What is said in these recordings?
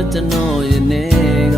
ဟာမအတွက်ကျွန်တော်ရဲ့နေက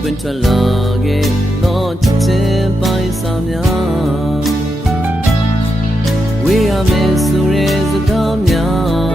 တွင်ထွက်လာခဲ့တော့ချစ်ချင်းပိုင်းစာများဝေးရမယ်ဆိုရဲစကားများ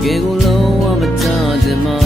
တကယ်ကိုလုံးဝမချချင်မှာ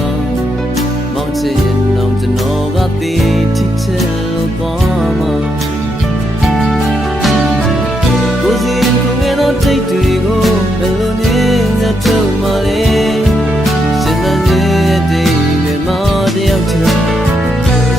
မောင်ချင်ရင်တော့ကျွန်တော်ကတည်ချစ်ချင်လို့သွားမှာ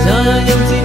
ရှာရယုံကြည်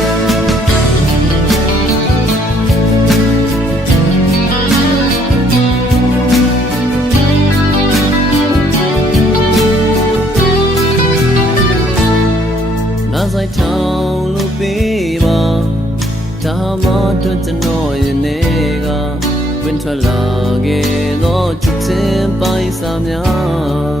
ထွက်လာခဲ့သောချစ်ခြင်းပိုင်စာများ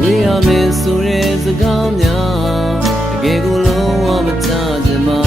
ဝေးရမယ်ဆိုတဲ့စကားများတကယ်ကိုလုံးဝမချကြမှာ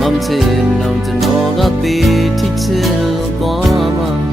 မမချင်တော့ကျွန်တော်ကသေးထိချင်လို့သွားမှာ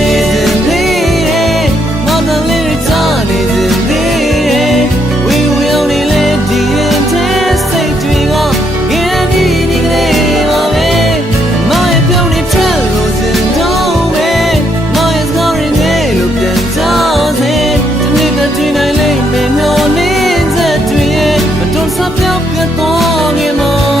ကတော်ငယ်မော